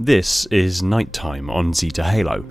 This is nighttime on Zeta Halo.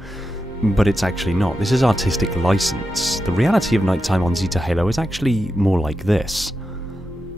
But it's actually not. This is artistic license. The reality of nighttime on Zeta Halo is actually more like this.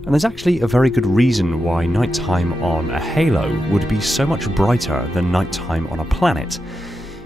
And there's actually a very good reason why nighttime on a Halo would be so much brighter than nighttime on a planet.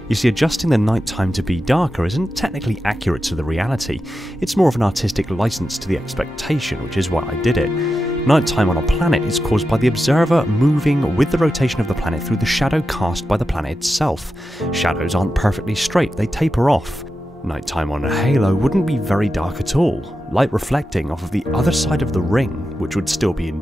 You see, adjusting the nighttime to be darker isn't technically accurate to the reality, it's more of an artistic license to the expectation, which is why I did it. Nighttime on a planet is caused by the observer moving with the rotation of the planet through the shadow cast by the planet itself. Shadows aren't perfectly straight, they taper off. Nighttime on a halo wouldn't be very dark at all. Light reflecting off of the other side of the ring, which would still be in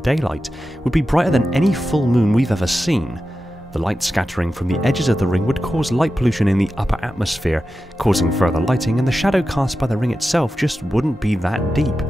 daylight, would be brighter than any full moon we've ever seen. The light scattering from the edges of the ring would cause light pollution in the upper atmosphere, causing further lighting, and the shadow cast by the ring itself just wouldn't be that deep.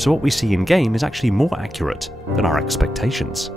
So what we see in game is actually more accurate than our expectations.